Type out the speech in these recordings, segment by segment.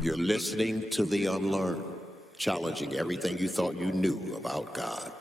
You're listening to The Unlearned, challenging everything you thought you knew about God.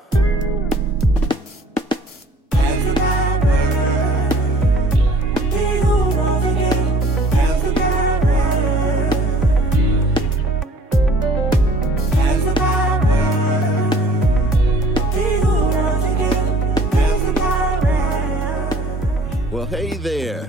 Well, hey there.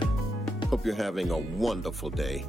Hope you're having a wonderful day.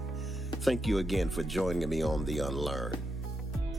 Thank you again for joining me on The Unlearned.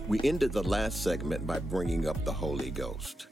We ended the last segment by bringing up the Holy Ghost.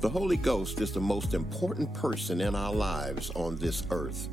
The Holy Ghost is the most important person in our lives on this earth.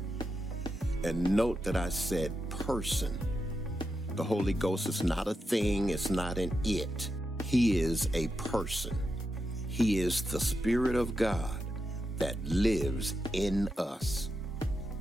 And note that I said person. The Holy Ghost is not a thing, it's not an it. He is a person. He is the Spirit of God that lives in us.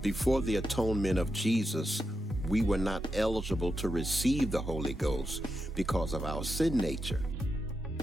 Before the atonement of Jesus, we were not eligible to receive the Holy Ghost because of our sin nature.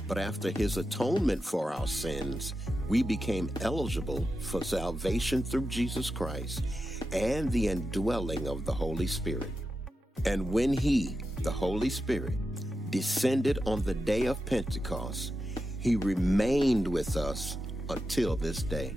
But after his atonement for our sins, we became eligible for salvation through Jesus Christ and the indwelling of the Holy Spirit. And when he, the Holy Spirit, descended on the day of Pentecost, he remained with us until this day.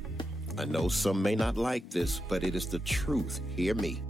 I know some may not like this, but it is the truth. Hear me.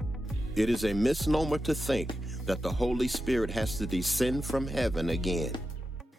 It is a misnomer to think that the Holy Spirit has to descend from heaven again.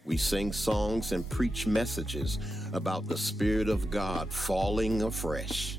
We sing songs and preach messages about the Spirit of God falling afresh.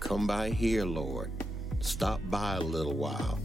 Come by here, Lord. Stop by a little while.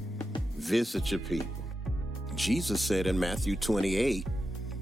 Visit your people. Jesus said in Matthew 28,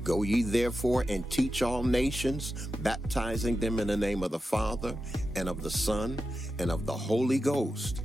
Go ye therefore and teach all nations, baptizing them in the name of the Father and of the Son and of the Holy Ghost,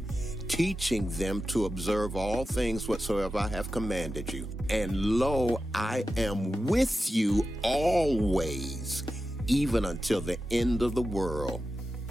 teaching them to observe all things whatsoever I have commanded you. And lo, I am with you always, even until the end of the world.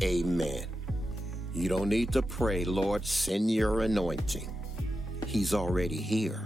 Amen. You don't need to pray, Lord, send your anointing. He's already here.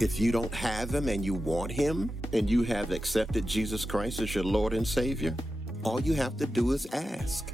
If you don't have him and you want him, and you have accepted Jesus Christ as your Lord and Savior, all you have to do is ask.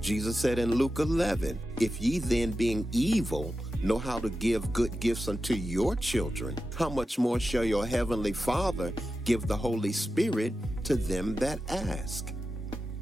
Jesus said in Luke 11, If ye then, being evil, know how to give good gifts unto your children, how much more shall your heavenly Father give the Holy Spirit to them that ask?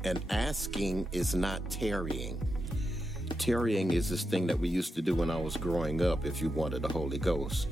And asking is not tarrying. Tarrying is this thing that we used to do when I was growing up if you wanted the Holy Ghost.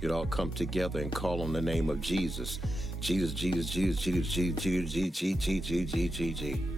You'd all come together and call on the name of Jesus. Jesus, Jesus, Jesus, Jesus, Jesus, Jesus, Jesus, Jesus, Jesus, Jesus.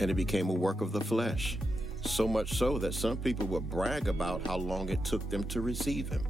And it became a work of the flesh. So much so that some people would brag about how long it took them to receive him.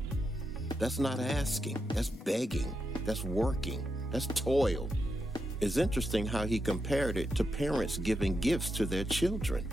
That's not asking, that's begging, that's working, that's toil. It's interesting how he compared it to parents giving gifts to their children.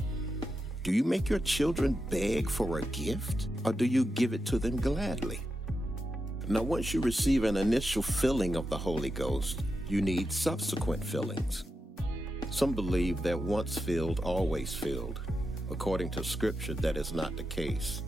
Do you make your children beg for a gift, or do you give it to them gladly? Now, once you receive an initial filling of the Holy Ghost, you need subsequent fillings. Some believe that once filled, always filled. According to Scripture, that is not the case.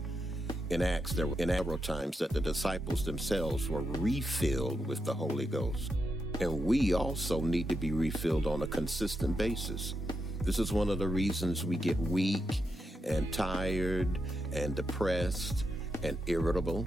In Acts, there were innumerable times that the disciples themselves were refilled with the Holy Ghost. And we also need to be refilled on a consistent basis. This is one of the reasons we get weak and tired and depressed and irritable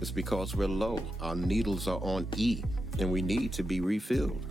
it's because we're low. Our needles are on E, and we need to be refilled.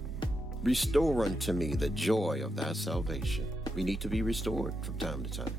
Restore unto me the joy of thy salvation. We need to be restored from time to time.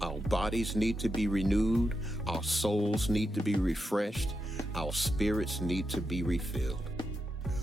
Our bodies need to be renewed. Our souls need to be refreshed. Our spirits need to be refilled.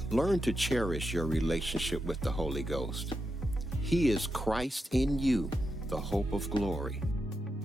Learn to cherish your relationship with the Holy Ghost. He is Christ in you, the hope of glory.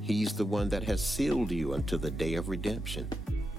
He's the one that has sealed you unto the day of redemption.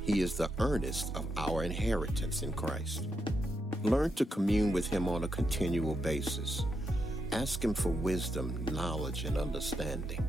He is the earnest of our inheritance in Christ. Learn to commune with Him on a continual basis. Ask Him for wisdom, knowledge, and understanding.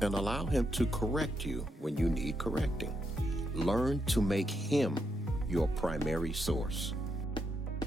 And allow Him to correct you when you need correcting. Learn to make Him your primary source.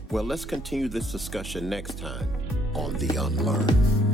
Well, let's continue this discussion next time on The Unlearned.